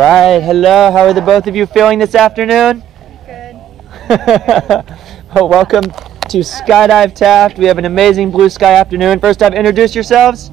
right, hello. How are the both of you feeling this afternoon? Good. well, welcome to Skydive Taft. We have an amazing blue sky afternoon. First off, introduce yourselves.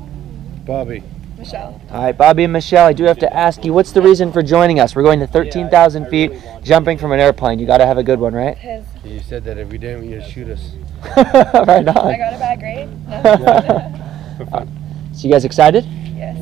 Bobby. Michelle. All right, Bobby and Michelle, I do have to ask you, what's the reason for joining us? We're going to 13,000 feet, jumping from an airplane. You got to have a good one, right? His. You said that if we didn't, you'd shoot us. right on. I got a bad grade. No. Uh, so you guys excited? yes.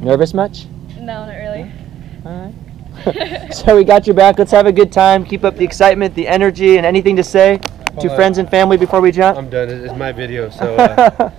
Nervous much? No, not really. All right. so we got you back. Let's have a good time. Keep up the excitement, the energy, and anything to say to Well, friends and family before we jump? I'm done. It's my video, so uh,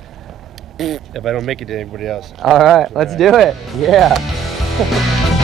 if I don't make it to anybody else. All right, let's do it. Yeah.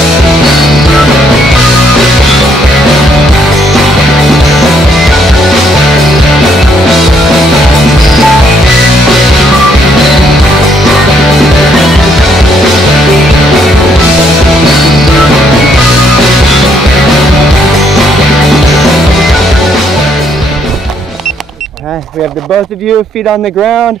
right, we have the both of you, feet on the ground.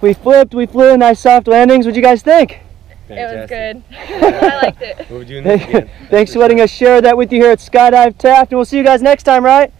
We flipped, we flew, nice soft landings. What'd you guys think? It was good. I liked it. We'll be doing this again. Thanks for letting us share that with you here at Skydive Taft, and we'll see you guys next time, right?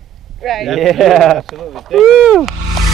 Right. Yeah. Absolutely. Thank you. Woo!